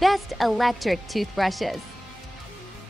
Best electric toothbrushes.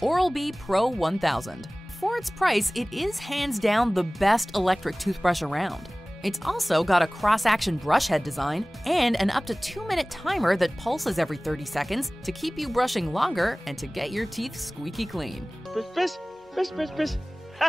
Oral-B Pro 1000. For its price, it is hands down the best electric toothbrush around. It's also got a cross-action brush head design and an up to 2-minute timer that pulses every 30 seconds to keep you brushing longer and to get your teeth squeaky clean. Brush, brush, brush, brush,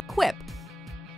Quip.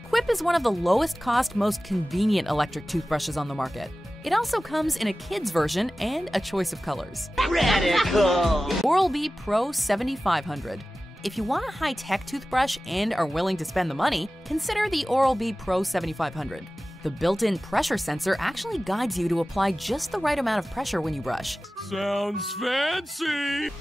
Quip is one of the lowest cost, most convenient electric toothbrushes on the market. It also comes in a kid's version and a choice of colors. Radical! Oral-B Pro 7500. If you want a high-tech toothbrush and are willing to spend the money, consider the Oral-B Pro 7500. The built-in pressure sensor actually guides you to apply just the right amount of pressure when you brush. Sounds fancy!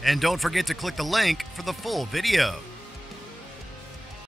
And don't forget to click the link for the full video.